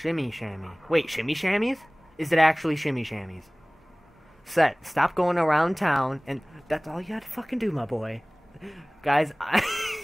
Shimmy shammy. Wait, shimmy shammies? Is it actually shimmy shammies? Set. Stop going around town and that's all you had to fucking do, my boy. Guys, I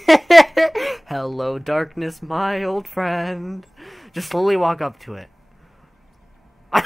Hello darkness, my old friend. Just slowly walk up to it.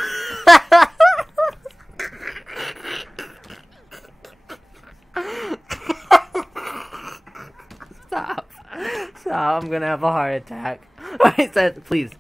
Stop. Stop. I'm gonna have a heart attack. I said, please.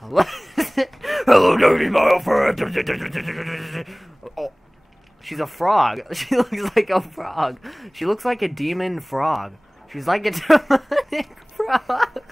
Hello, dirty my friend. Oh, she's a frog. She looks like a frog. She looks like a demon frog. She's like a demonic frog.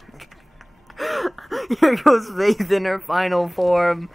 Here goes Faith in her final form.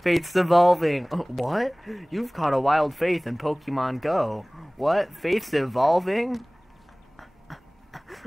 Faith's evolving. What? You've caught a wild Faith in Pokemon Go. What? Faith's evolving?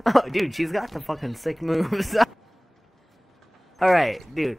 Oh, dude, she's got the fucking sick moves. Alright, dude.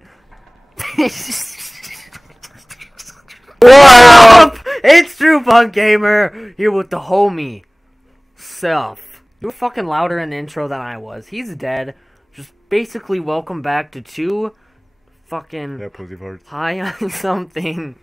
what up? It's True Punk Gamer here with the homie SeFF. You were fucking louder in the intro than I was. He's dead. Just basically welcome back to two fucking Yeah, pussy farts. high on something.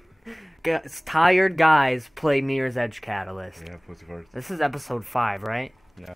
Guys, tired guys play Mirror's Edge Catalyst. Yeah, pussy farts. This is episode five, right? Yeah.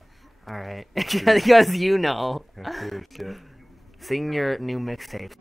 All right, because you know. Yeah. Sing your new mixtape.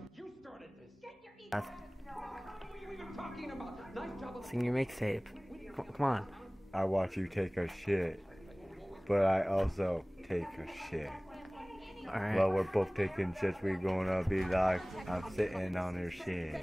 Beth. Sing your mixtape. Come, come on. I watch you take a shit, but I also take a shit. All right. Well, we're both taking shits. We gonna be like, I'm sitting on her shit.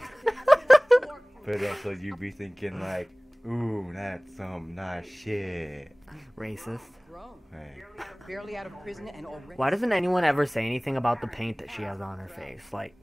but also, you be thinking like, ooh, that's some nice shit. Racist. Hey, Barely out of prison and already. Why doesn't anyone ever say anything about the paint that she has on her face? Like,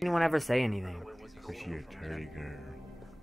anyone ever say anything? is she a dirty girl?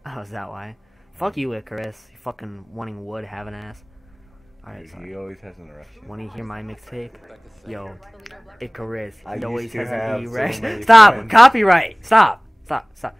Oh, is that why? Fuck you, Icarus. You fucking wanting wood, have an ass. Alright, He sorry. always has an erection. Wanna hear my mixtape? Yo, Icarus. I He always has have an so erection. many Stop! friends. Copyright! Stop! Stop! Stop!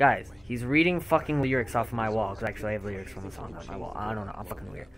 Guys, he's reading fucking lyrics off my wall. Cause actually, I have lyrics from the song on my wall. I don't know. I'm fucking weird.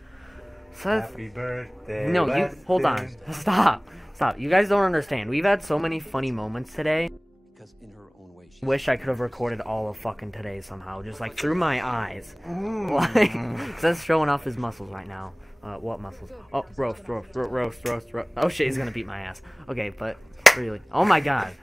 Seth, Happy birthday. no, you hold on. Stop! Stop! You guys don't understand. We've had so many funny moments today. Because in her own way, she Wish I could have recorded all of fucking today somehow, just like through my eyes. Like, Seth's showing off his muscles right now. Uh, what muscles? Oh, roast, roast, ro- roast, roast, roast. Oh shit, he's gonna beat my ass. Okay, but really, oh my god.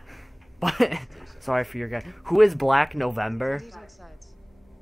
But sorry for your guy. Who is Black November?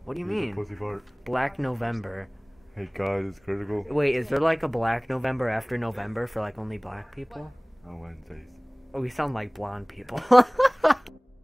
What do you He's a mean, pussy fart. Black November? Hey guys, it's critical. Wait, is there like a Black November after November for like only black people? On Wednesdays. Oh, we sound like blonde people. I'll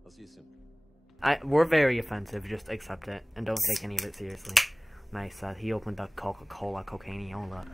see you soon. I, we're very offensive. Just accept it and don't take any of it seriously. Nice. Uh, he opened the Coca-Cola Cocaine-Ola.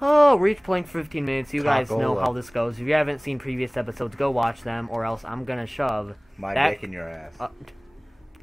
Oh, reach playing for 15 minutes. You guys know how this goes. If you haven't seen previous episodes, go watch them, or else I'm gonna shove. My That- dick in your ass. Uh,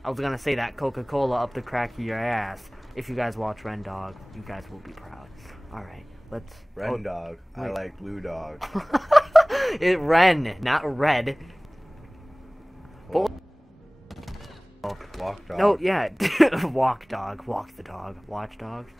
I was gonna say that Coca-Cola up the crack of your ass. If you guys watch Ren Dog, you guys will be proud. All right, let's. Ren oh, dog. I like blue dog. it Ren, not red. But- Walk dog. No, yeah. walk dog. Walk the dog. Watch dogs.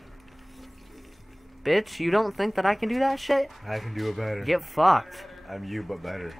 Bitch, you don't think that I can do that shit? I can do it better. Get fucked. I'm you, but better.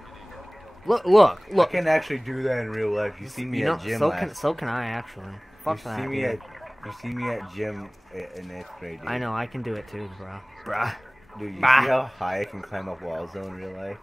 Look, look, look. I can actually do that in real life. You see me You know, at gym so last. can so can I actually. Fuck you that. see me dude. at you see me at gym i- in eighth grade. Dude. I know I can do it too, bro. Bruh. Dude, you Bah. see how high I can climb up walls though in real life?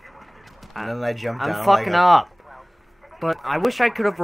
I- And then I jump I'm down fucking like a- up. But I wish I could have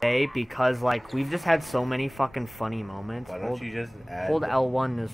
today because like we've just had so many fucking funny moments. Why don't hold you just add? hold L1 is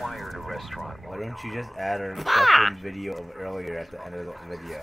Why don't you just add our fucking video of earlier at the end of the video?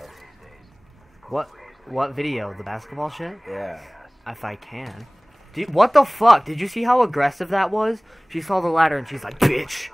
what what video? The basketball shit? Yeah. If I can. Dude, what the fuck? Did you see how aggressive that was? She saw the ladder and she's like, bitch.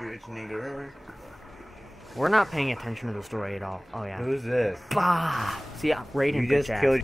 Bitch nigga. We're not paying attention to the story at all. Oh yeah. Who's this? Bah. See, Raiden You bitch just ass. killed.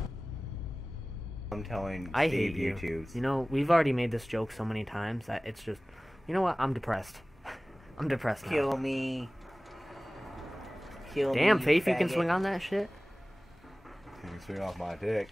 I'm telling I hate you. YouTubes. You know, we've already made this joke so many times that it's just, you know what? I'm depressed. I'm depressed now. Kill me. Kill Damn, me, Faith, you can swing on that shit. You can swing off my dick.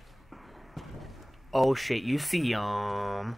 Oh shit, you see, um.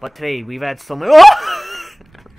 But today we've had so many. Oh!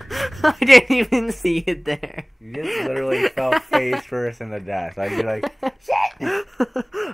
I didn't even see it there. You just literally fell face first in the desk. Like you're like, shit.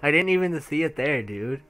I didn't even see it there, dude.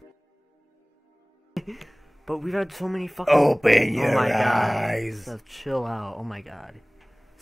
But we've had so many fucking. Open oh your oh my eyes. god. Seth, chill out. Oh my god.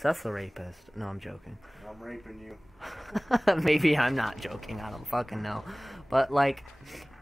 that's the rapist. No, I'm joking. I'm raping you. Maybe I'm not joking. I don't fucking know. But like,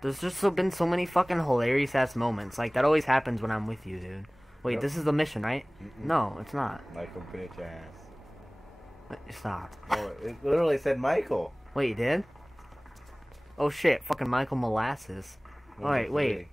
there's just so, been so many fucking hilarious ass moments. Like that always happens when I'm with you, dude. Wait, Yep. this is the mission, right? Mm-mm. No, it's not. Like a bitch ass. Wait, Stop. Oh, it literally said Michael. Wait, you did? Oh shit! Fucking Michael Molasses. What Alright, does it wait.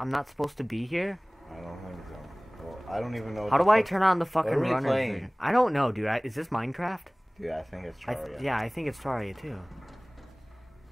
I'm not supposed to be here. I don't think so. Well, I don't even know. How do I turn on the fucking runner? playing? I don't know, dude. I, is this Minecraft? Dude, I think it's I Terraria. th- yeah, I think it's Terraria too.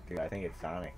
Dude, I think it's Sonic.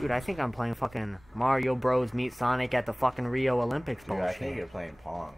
Dude, I think I'm playing fucking Mario Bros. meet Sonic at the fucking Rio Olympics Dude, I think you're playing Pong.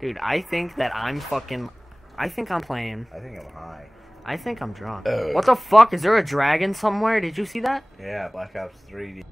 Dude, I think that I'm fucking. I think I'm playing. I think I'm high. I think I'm drunk. What the fuck? Is there a dragon somewhere? Did you see that? Yeah, Black Ops 3.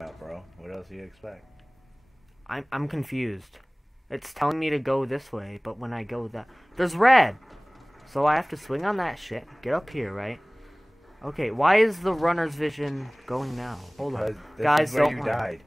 Out, bro. What else do you expect? I'm I'm confused. It's telling me to go this way, but when I go that there's red. So I have to swing on that shit. Get up here, right? Okay, why is the runner's vision going now? Hold on. Guys, don't you died.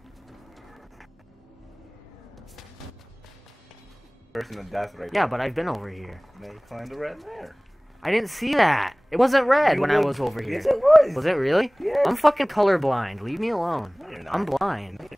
Person in death right Yeah, but I've been over here. Now you climbed the red there. I didn't see that. It wasn't red You when I was over here. Yes, it was. Was it really? Yes. I'm fucking colorblind. Leave me alone. No. I'm blind.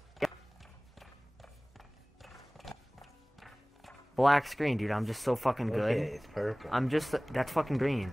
Black screen, dude. I'm just so fucking good. Okay, it's purple. I'm just that's fucking green.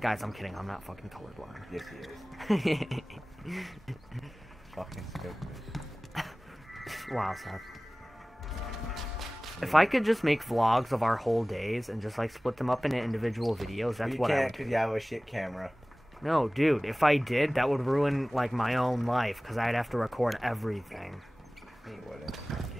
Guys, I'm kidding. I'm not fucking colorblind. Yes, he is. Fucking stupid. wow, Seth. If I could just make vlogs of our whole days and just like split them up into individual videos, that's you what I can't would because do. you have a shit camera. No, dude, if I did, that would ruin like my own life because I'd have to record everything.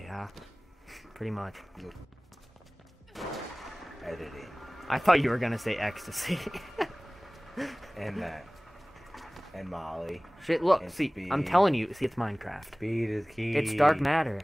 Yeah, pretty much. Editing. I thought you were gonna say ecstasy. And that. And Molly. Shit, look, see, I'm telling you, see, it's Minecraft. Speed is key. It's dark matter.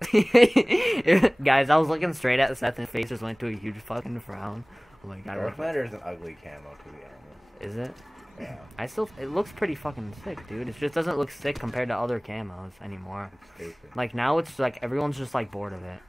Guys, I was looking straight at Seth and his face just went to a huge fucking frown. I'm like, I Dark matter is an ugly camo, to be honest. Is it? Yeah. I still, it looks pretty fucking sick, dude. It just doesn't look sick compared to other camos anymore. Stupid. Like now, it's like everyone's just like bored of it.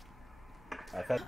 I thought.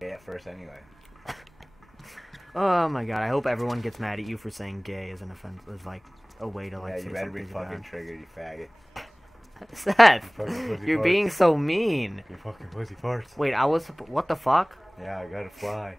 Yeah, at first anyway. Oh my god, I hope everyone gets mad at you for saying gay as an offense, as like a way to like yeah, you better be fucking bad. triggered, you faggot. Seth, you're farts. being so mean. You fucking pussy farts. Wait, I was, what the fuck? Yeah, I gotta fly.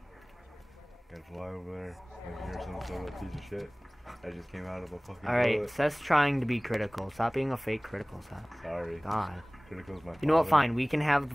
Gotta fly over there. Like you're some sort of piece of shit. I just came out of a fucking Alright. Seth's trying to be critical. Stop being a fake critical, Seth. Sorry. God. Critical's my You know what? Fine, we can have.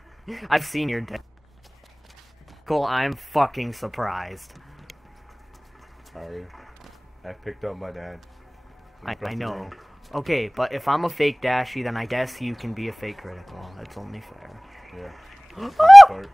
I've seen your dick. Cool. I'm fucking surprised. Sorry. I picked up my dad. I, I know. Room. Okay, but if I'm a fake Dashy, then I guess you can be a fake critical. That's only fair. Yeah. Ah! Fart.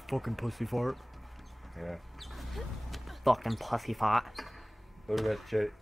fucking pussy fart. Yeah. Fucking pussy fart. Look at that shit.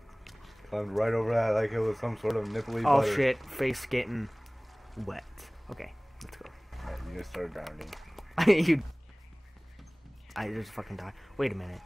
Climbed right over that like it was some sort of nipply Oh butter. shit, face getting wet. Okay, let's go. Yeah, you just started drowning. you. I just fucking died. Wait a minute.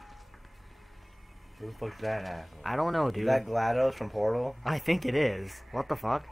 Who the fuck's that asshole? I don't know, dude. Is that GLaDOS from Portal? I think it is. What the fuck?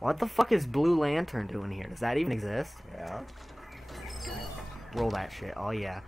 What the fuck is Blue Lantern doing here? Does that even exist? Yeah. Roll that shit. Oh yeah.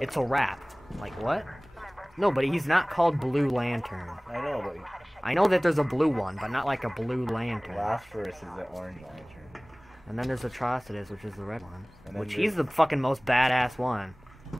It's a rap. Like what? No, but he's not called Blue Lantern. I know, but I know that there's a blue one, but not like a Blue Lantern. Phosphorus is the orange lantern. And then there's Atrocitus, which is the red one. Which he's the fucking most badass one. The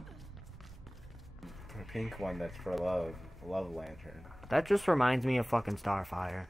pink one that's for love. Love lantern. That just reminds me of fucking Starfire.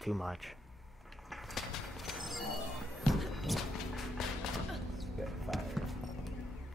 Too much.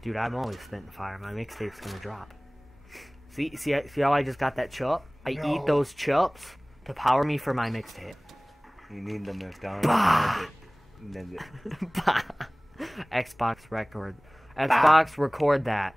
Dude, I'm always spitting fire. My mixtape's gonna drop. See, see, see how I just got that chip? I No. eat those chips to power me for my mixtape. You need the McDonald's. Bah! and then the- Xbox record. Xbox record that.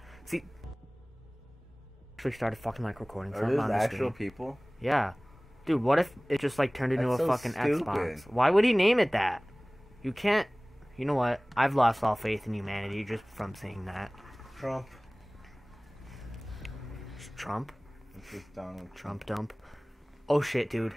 See, actually started fucking like recording Are something those actual screen. people? Yeah, dude. What if it just like turned into That's a so fucking stupid. Xbox? Why would he name it that? You can't. You know what? I've lost all faith in humanity just from seeing that. Trump. Trump? This is Donald Trump Trump dump. Oh shit, dude.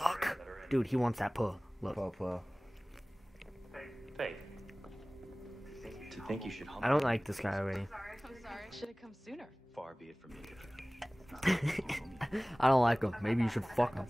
Look. Dude, he wants that pull. Look. Papa. To think you should I don't like this guy already. I'm sorry. Should have come sooner. Far be it from me. I don't like him. Maybe you should fuck him.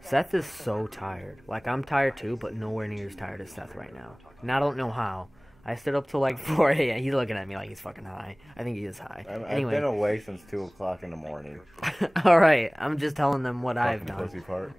Seth is so tired. Like, I'm tired too, but nowhere near as tired as Seth right now. And I don't know how. I stood up till like 4 a.m. He's looking at me like he's fucking high. I think he is high. I've, I've been away since 2 o'clock in the morning. Alright, I'm just telling them what I've Fucking done. Pussy part.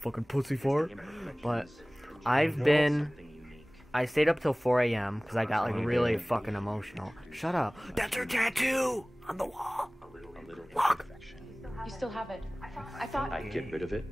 fucking pussy fart. But I've been. I stayed up till 4 a.m. because I got like really fucking emotional. Shut up. That's her tattoo on the wall. Look. You still have it. I thought. I get rid of it.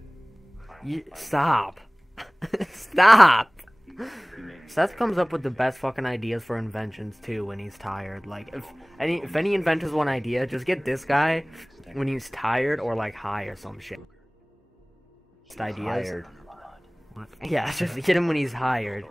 You, stop. stop. Seth comes up with the best fucking ideas for inventions too when he's tired. Like if any if any inventors want idea, just get this guy when he's tired or like high or some shit. Just ideas. Yeah, just get him when he's hired.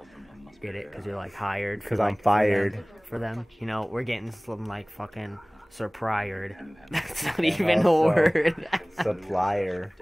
Get it? Because you're like hired. for, 'Cause I'm like, for them- fired. For them, you know, we're getting some like fucking surprired. That's not And even a word. Supplier.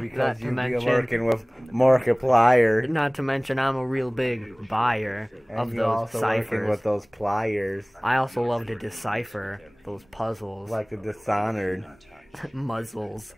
Because to you be working with Markiplier. Not to mention, I'm a real big buyer And of you those also working ciphers. with those pliers. I also love to decipher those puzzles, Like the Dishonored. muzzles.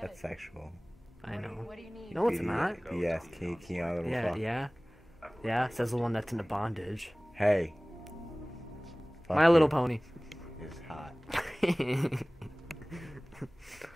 That's sexual. I know. What do you need? No, it's not. Yes, Ke- Keanu. Yeah, yeah, yeah. Says the one that's in into bondage. Hey. Fuck My Little. Pony. It's hot.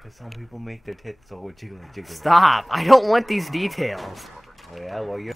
Cause some people make their tits so jiggly jiggly. Stop! I don't want these details. Oh yeah, well you.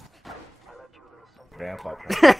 Grandpa.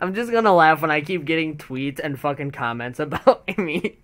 I'm just gonna laugh when I keep getting tweets and fucking comments about me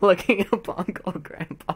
looking up Uncle Grandpa.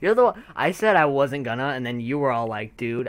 You're the one. I said I wasn't gonna, and then you were all like, "Dude,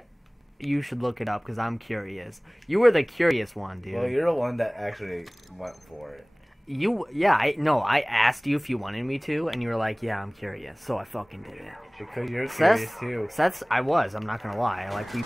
you should look it up because I'm curious." You were the curious one, dude. well, you're the one that actually went for it. You, yeah, I no, I asked you if you wanted me to, and you were like, "Yeah, I'm curious," so I fucking did it. Because you're Seth- curious too. That's I was. I'm not gonna lie. Like we.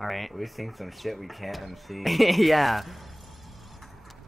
All right. We've seen some shit we can't unsee. yeah.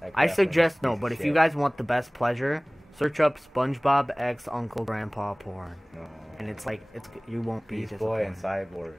Like I suggest no, but of if you guys want the best pleasure, search up SpongeBob X Uncle Grandpa porn, No. and it's like it's you won't be Beast Boy and. Cyborg.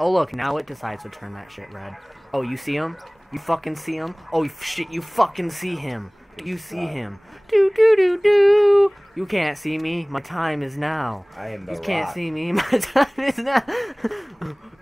Oh look, now it decides to turn that shit red. Oh, you see him? You fucking see him? Oh shit, you fucking see him? You see him? Do do do do. You can't see me. My time is now. I am the You can't see me. My time is now.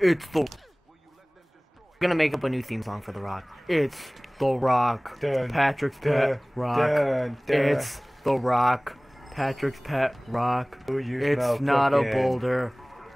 it's the. I'm gonna make up a new theme song for The Rock. It's The Rock. Dun, Patrick's dun, Pet Rock. dun. It's The Rock. Patrick's Pet Rock. You It's not a boulder.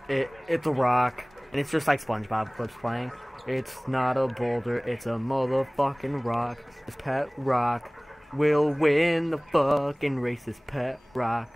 It it's a rock. And it's just like SpongeBob clips playing. It's not a boulder, it's a motherfucking rock. This pet rock will win the fucking race. This pet rock.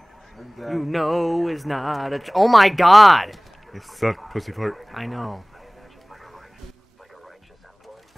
You uh, know is not a. Ch- oh my god! You suck, pussy fart. I know.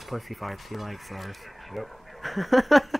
Pussy farts, he likes those. Yep.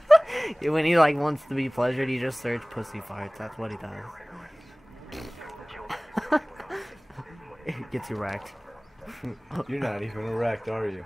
When he like wants to be pleasured, he just search pussy farts. That's what he does. it gets you wrecked. You're not even erect, are you?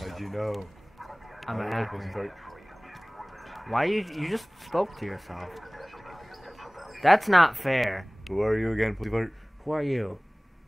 How'd you know? I'm an hacker. Why you you just spoke to yourself? That's not fair. Who are you again, fart? Who are you?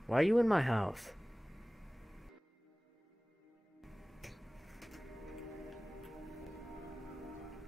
Why are you in my house?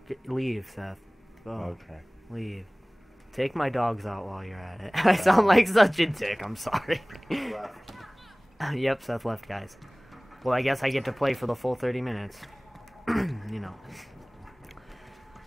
Get, leave, Seth. Go. Okay. Leave. Take my dogs out while you're at it. I sound like such a dick. I'm sorry. yep, Seth left, guys. Well, I guess I get to play for the full 30 minutes. you know.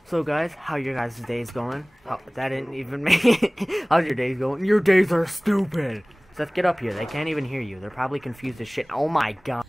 So, guys, how your guys' days going? Oh, that didn't even make it. How's your days going? Your days are stupid. Seth, get up here. They can't even hear you. They're probably confused as shit. Oh my god.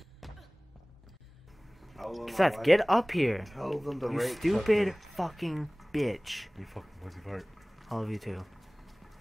Seth, get up here. Tell them to You stupid fucking bitch. You fucking pussy fart. I love you too.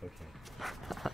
Okay.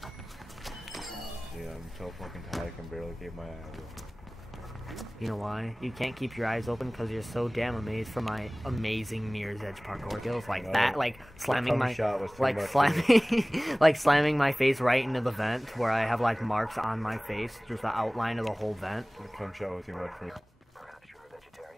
Dude, I'm so fucking tired. I can barely keep my eyes open. You know why? You can't keep your eyes open because you're so damn amazed for my amazing Mirror's Edge parkour skills like that, like slamming my, shot was like slamming, like slamming my face right into the vent where I have like marks on my face, just the outline of the whole vent. The cum shot was too much for me.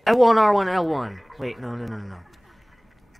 L1, R1, L1. Wait, no, no, no, no.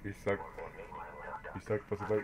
You suck. You suck, pussy boy.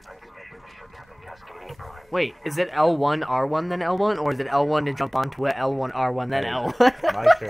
Wait, is it L1, R1 then L1, or is it L1 to jump onto it, L1, R1 then Hey, L1? My turn.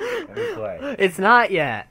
Let me play. It's not yet.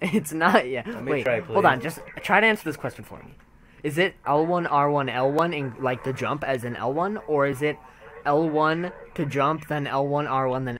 It's not yet. Let me Wait, try, hold on. Just try to answer this question for me. Is it L1, R1, L1 in like the jump as in L1, or is it L1 to jump then L1, R1 then?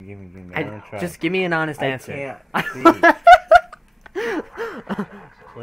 Give me, give me. I, just give me an honest I answer.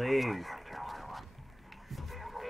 Please.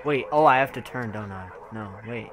Wait. Oh, I have to turn, don't I? No. Wait.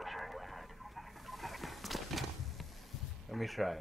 Let me try.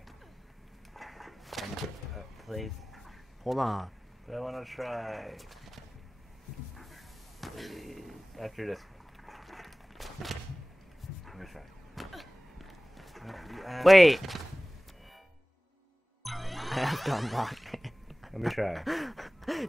Let me uh, please. Hold on. But I want to try. Please. After this. Let me try. No, Wait. I have to unlock it. Let me try.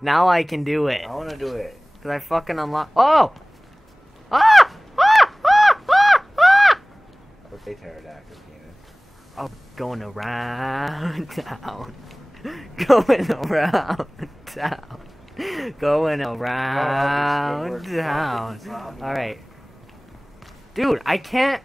Now I can do it. I want to do it. Cause I fucking unlock. Oh! Ah! Ah! Ah! Ah! Ah! Okay, pterodactyl penis. Oh, going around town. Going around town. Going around town. Alright. Dude, I can't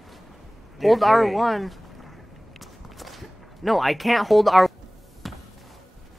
hold Dude, hurry. R1. No, I can't hold R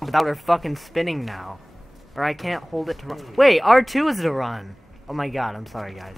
without her fucking spinning now. Or I can't hold it to run. Wait, R2 is to run. Oh my god, I'm sorry, guys.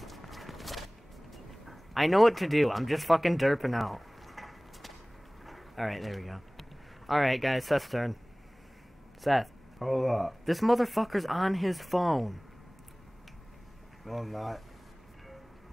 I know what to do. I'm just fucking derping out. Alright, there we go. Alright, guys, Seth's turn. Seth, Hold up. this motherfucker's on his phone. No, I'm not.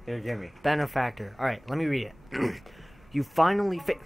Here, give me. Benefactor. Alright, let me read it. you finally fi-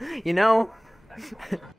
You know?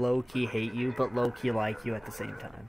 low key hate you, but low key like you at the same time.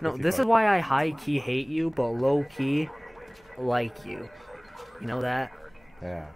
No, this is why I high key hate you, but low key like you. You know that? Yeah.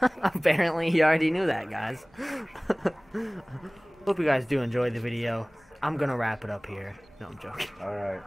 Apparently, you already knew that, guys. Hope you guys do enjoy the video. I'm gonna wrap it up here. No, I'm joking. Alright.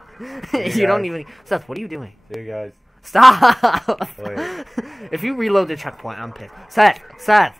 you don't even. Seth, what are you doing? See you guys. Stop! Oh, if you reload the checkpoint, I'm pissed. Seth! Seth!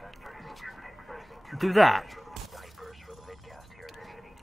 Do that.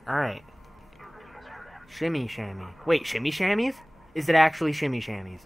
Alright. Shimmy shammy. Wait, shimmy shammies? Is it actually shimmy shammies?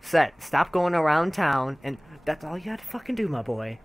Set. stop going around town, and that's all you had to fucking do, my boy.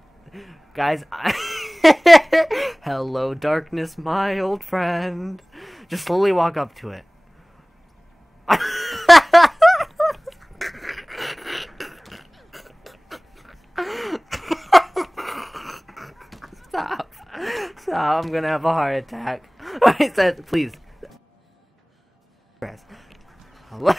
Guys, I... Hello, darkness, my old friend. Just slowly walk up to it. Stop. Stop. I'm gonna have a heart attack. I said, please.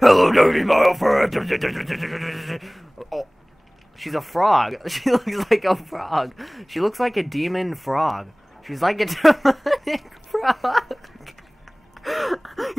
Hello, dirty my friend. Oh, she's a frog. She looks like a frog. She looks like a demon frog. She's like a demonic frog.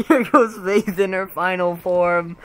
Here goes Faith in her final form.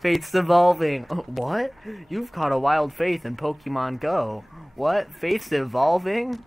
Faith's evolving. Oh, what? You've caught a wild Faith in Pokemon Go. What? Faith's evolving?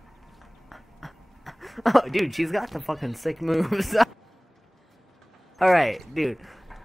Oh, dude, she's got the fucking sick moves. Alright, dude.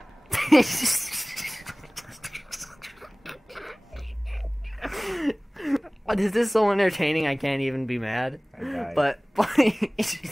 this is so entertaining, I can't even be mad. But, but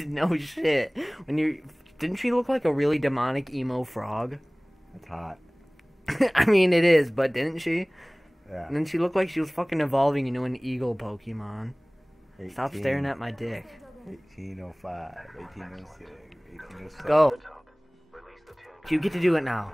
no shit. When you didn't she look like a really demonic emo frog? It's hot. I mean, it is, but didn't she? Yeah. And then she looked like she was fucking evolving into an eagle Pokemon. Stop staring at my dick. 1805, 1806, 1807. Go. You get to do it now.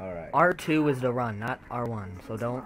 Alright. R2 is the run, not R1, so don't.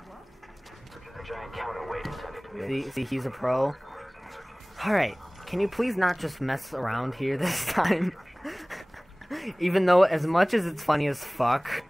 See, see, he's a pro. Alright, can you please not just mess around here this time? Even though, as much as it's funny as fuck,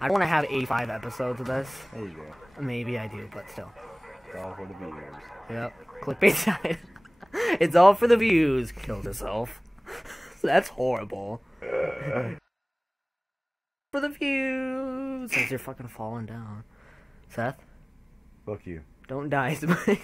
I don't want to have 85 episodes of this. There you go. Maybe I do, but still. It's all for the viewers. Yep. Clickbait side. it's all for the views. Killed herself. That's horrible. for the views. Since you're fucking falling down. Seth, Fuck you. don't die as much.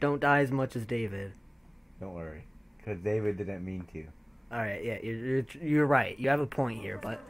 don't die as much as David. Don't worry. Because David didn't mean to. All right, yeah, you're, you're you're right. You have a point here, but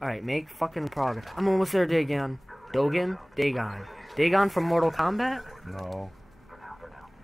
all right, make fucking progress. I'm almost there, Dagon. Dogan, Dagon, Dagon from Mortal Kombat. No.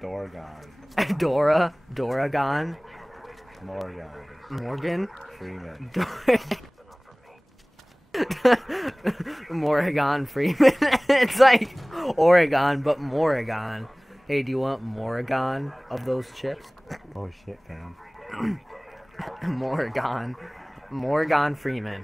Dorgon. Dora, Doragon, Morgan. Morgan, Freeman. Dor- Morrigan Freeman. it's like Oregon, but Morrigan. Hey, do you want Morrigan of those chips? Oh shit, fam. Morrigan. Morgan Freeman.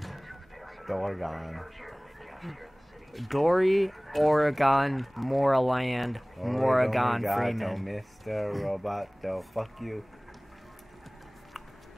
Dorgon. Dory, Oregon, Moraland, Morrigan Oregon Freeman. Mr. Roboto. Fuck you.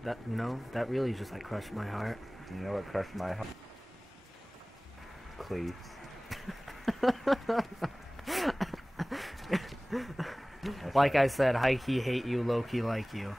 That you know, that really just like crushed my heart. You know what crushed my heart? Cleats. Like right. I said, high key hate you, low key like you.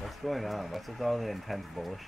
What's going on? What's with all the intense bullshit?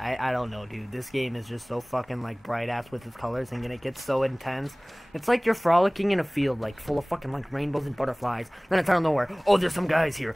I, I don't know, dude. This game is just so fucking like bright ass with its colors, and then it gets so intense. It's like you're frolicking in a field, like full of fucking like rainbows and butterflies. Then it's out of nowhere. Oh, there's some guys here.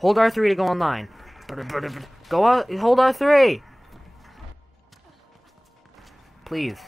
Hold R three to go online. Go out. Hold R three. Please,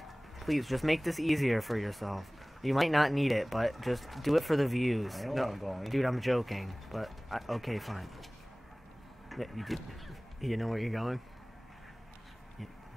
please, just make this easier for yourself. You might not need it, but just do it for the views. No, dude, I'm joking. But I, okay, fine. Yeah, You, do, you know where you're going?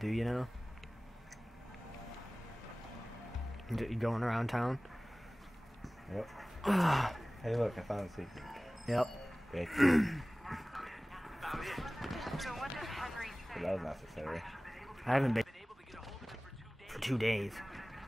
Do you know? D- You going around town? Yep. hey, look, I found a secret. Yep. Bitch. but that was necessary. I haven't been able to get a hold of it for two days.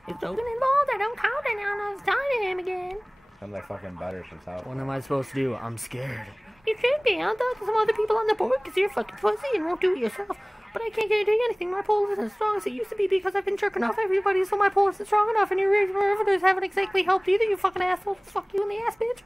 If Logan involved, I don't count it now. It's time to him again. I'm like fucking butter from South. What am I supposed to do? I'm scared. You should be. I'll talk to some other people on the board because you're fucking fuzzy and won't do it yourself. But I can't get do anything. My pole isn't as strong as it used to be because I've been jerking off everybody, so my pole isn't strong enough, and your riveters haven't exactly helped either, you fucking asshole. Fuck you in the ass, bitch.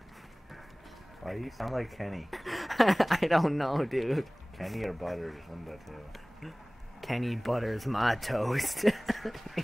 Why do you sound like Kenny? I don't know, dude. Kenny or Butters, one of the two. Kenny butters my toast.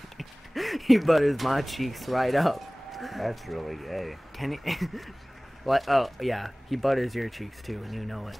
he butters my cheeks right up. That's really gay. Kenny. what? Oh, yeah. He butters your cheeks too, and you know it.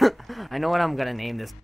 I know what I'm gonna name this.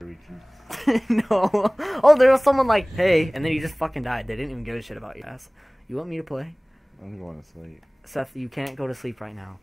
no. Oh, there was someone like, hey, and then he just fucking died. They didn't even give a shit about you. Ass. You want me to play? I'm going to sleep. Seth, you can't go to sleep right now.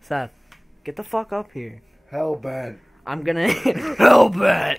Seth, get the fuck up here. Hellbent. I'm gonna Hellbent.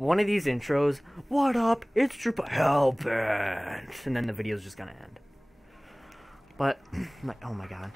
One of these intros. What up? It's Trooper Hellbent, and then the video's just gonna end. But, like, oh my god.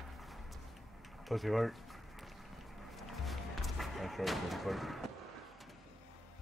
Pussy heart. That's right, pussy heart.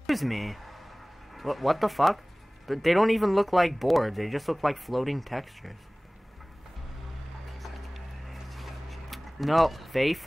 Excuse me. What? What the fuck? But They don't even look like boards. They just look like floating textures. No, Faith.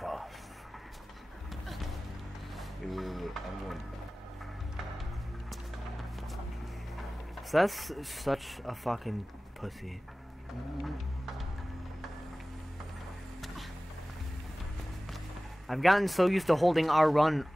Fuck. Dude, I'm going. So that's such a fucking pussy. I've gotten so used to holding R run.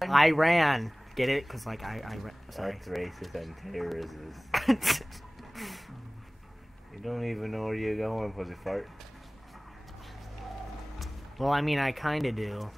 I ran. Get it? Cause like I I ran. Sorry. That's racist and terrorist. You don't even know where you're going, pussy fart. well, I mean, I kind of do.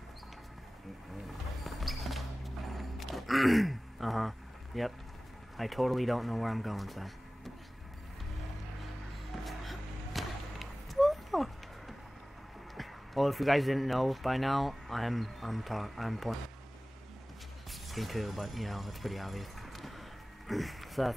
uh huh. Yep. I totally don't know where I'm going, Seth. Well, if you guys didn't know by now, I'm I'm talk I'm playing too, but you know it's pretty obvious. Seth,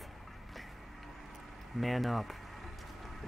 man up.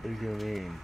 What do you mean?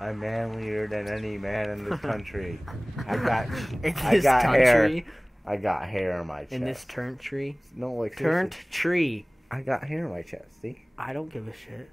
I'm manlier than any man in this country. I got, In I got hair. I got hair on my chest. in this turnt tree, no, like turnt tree. I got hair on my chest. See? I don't give a shit.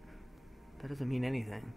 That doesn't mean anything.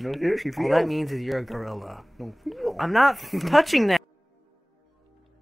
No, seriously, All that means is you're a gorilla. No, feel. I'm not touching that.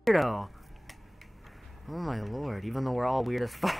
Weirdo. Oh my lord! Even though we're all weird as fuck.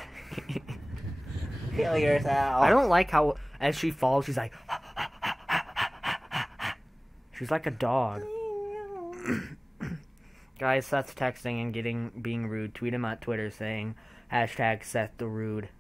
Kill yourself. I don't like how as she falls, she's like. she's like a dog. Guys, Seth's texting and getting being rude. Tweet him at Twitter saying hashtag Seth the Rude.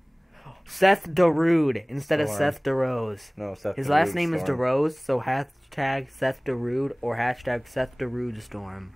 Seth Darude instead of Storm. Seth DeRose. No, Seth His the last Rude name is Storm. DeRose, so hashtag Seth Darude or hashtag Seth Darude Storm.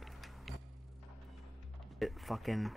It fucking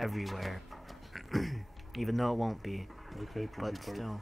everywhere. Even though it won't be, Okay, but still.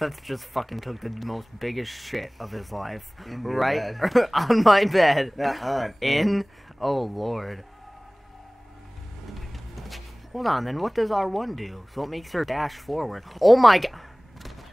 Seth just fucking took the most biggest shit of his life. In your right bed. on my bed. Not on. In? Oh lord. Hold on, then what does R1 do? So it makes her dash forward. Oh my god!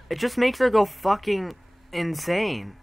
It just makes her go fucking insane.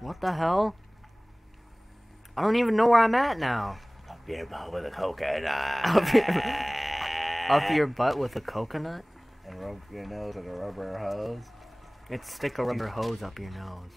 What the hell? I don't even know where I'm at now. Up your butt with a coconut. Up your, butt with a coconut? And rub your nose with a rubber hose. It's stick a rubber hose up your nose.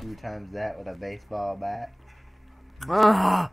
Two times that with a baseball bat. Ah!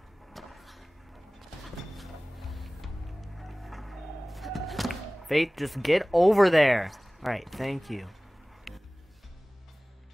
Faith, just get over there. Alright, thank you.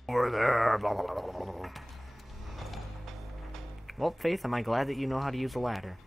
Over there. blah, blah, blah, blah, blah. Well, Faith, am I glad that you know how to use a ladder?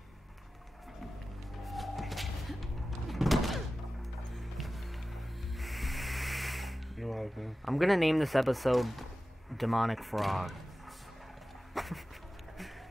You're. I'm gonna name this episode Demonic Frog.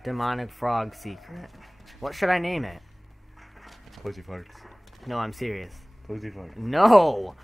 Demonic Frog Secret. What should I name it? Pussy farts. No, I'm serious. Pussy farts. No!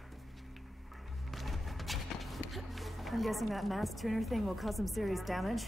I'm guessing that mass tuner thing will cause some serious damage.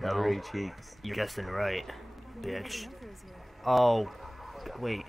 Buttery cheeks. You're guessing right, bitch. Oh, wait.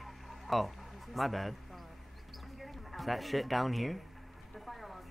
Oh, my bad. Is that shit down here?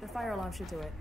The fire alarm should do it.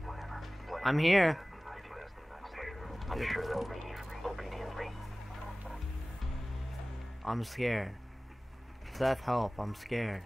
I'm here. I'm sure they'll leave obediently. I'm scared. Seth, help. I'm scared.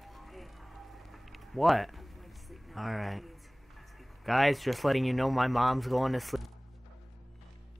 What? Alright. Guys, just letting you know my mom's going to sleep.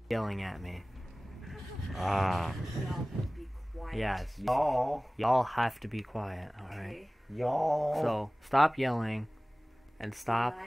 Yelling at me. Ah. Yes. Y'all. Y'all have to be quiet, alright? Y'all. So, stop yelling. And stop.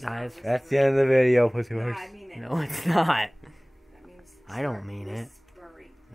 Guys, That's the end of the video, Pussy farts. no, it's not. I don't mean it.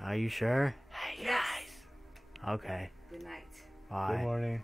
Are you sure? Hey, guys. Okay. Good night. Bye. Good Bye. morning.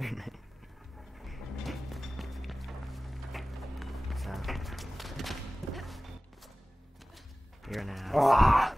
So. You're an ass. Ah.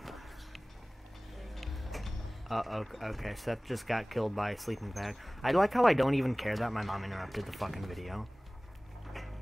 Uh, okay, okay, Seth just got killed by a sleeping bag. I like how I don't even care that my mom interrupted the fucking video.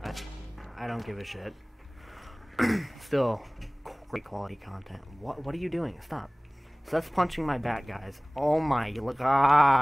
I, I don't give a shit. Still, great quality content. What What are you doing? Stop. So that's punching my back, guys. Oh my, look, ah,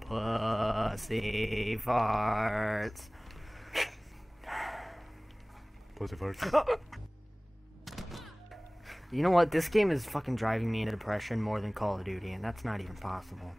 pussy farts. Pussy farts. You know what? This game is fucking driving me into depression more than Call of Duty, and that's not even possible.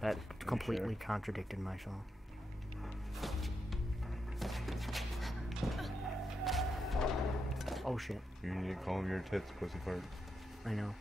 That completely contradicted myself. Oh shit. You need to calm your tits, pussy fart. I know.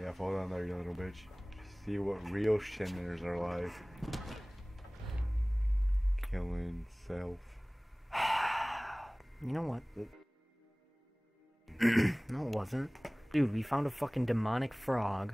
Yeah, fall down there, you little bitch. See what real shinners are like. Killing self. You know what? no, it wasn't. Dude, we found a fucking demonic frog.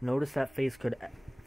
Notice that face could,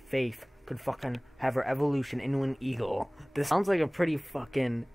Faith could fucking have her evolution into an eagle. This sounds like a pretty fucking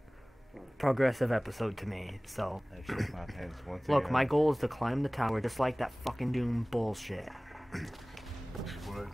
progressive episode to me. So, my pants once look, my goal is to climb the tower just like that fucking Doom bullshit.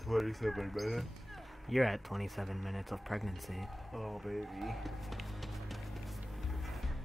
27 minutes? You're at 27 minutes of pregnancy. Oh, baby.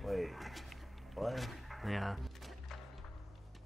Wait. What? Yeah.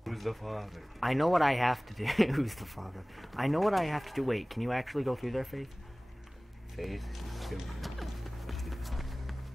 Who's the father? I know what I have to do. Who's the father? I know what I have to do. Wait, can you actually go through there, Faith? Face.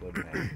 Wood bang.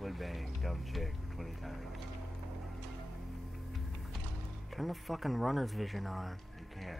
Wood bang. Dumb chick. 20 times. Turn the fucking runner's vision on. You can't.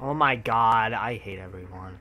Oh my god, I hate everyone.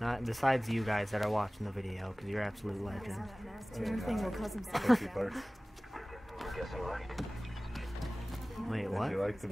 Not besides you guys that are watching the video, because you're absolute legends. That mass tuner thing will cause some serious Pussy damage. fart. Wait, what? you like the...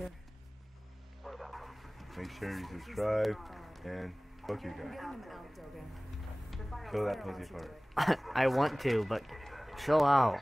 Make sure you subscribe and fuck you guys. Kill that pussy fart. I want to, but chill out.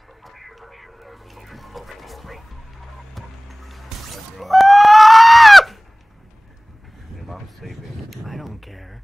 Your mom's sleeping. I don't care.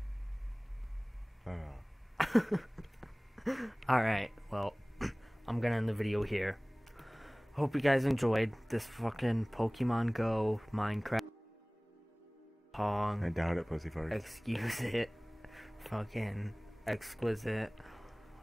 Alright, well, I'm gonna end the video here. Hope you guys enjoyed this fucking Pokemon Go Minecraft Pong. I doubt it, pussy fart. Excuse it. Fucking exquisite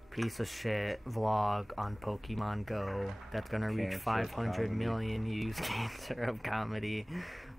piece of shit vlog on Pokemon Go that's gonna reach Cancer of 500 comedy. million views. Cancer of comedy.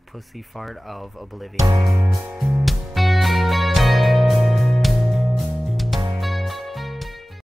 Pussy fart of oblivion.